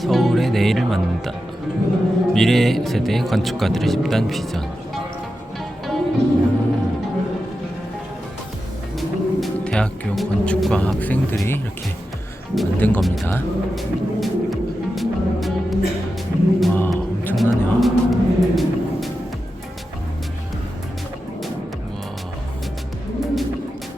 서울의 내일을 만든다. 미래 세대 건축가들의 집단 비전. 음. 대학교 건축과 학생들이 이렇게 만든 겁니다.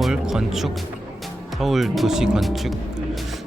서울 건축 서울 도시 건축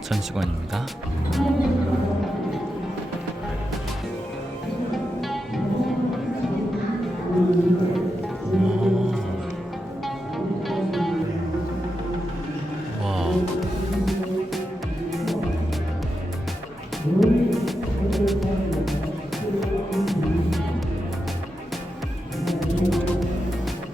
전시관입니다.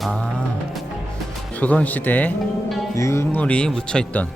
아, 조선시대 유물이 묻혀있던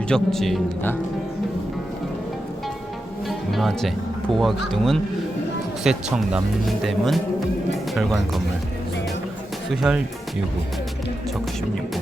유적지입니다. 문화재 보호하기 등은 국세청 남대문 별관 건물 수혈 유구 적심 유구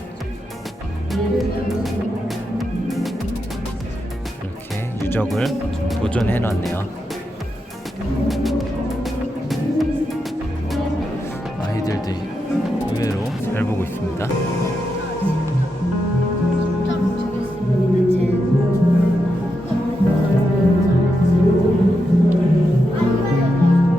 이렇게 유적을 좀 보존해 놨네요. 아이들도 의외로 잘 보고 있습니다.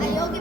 아 여기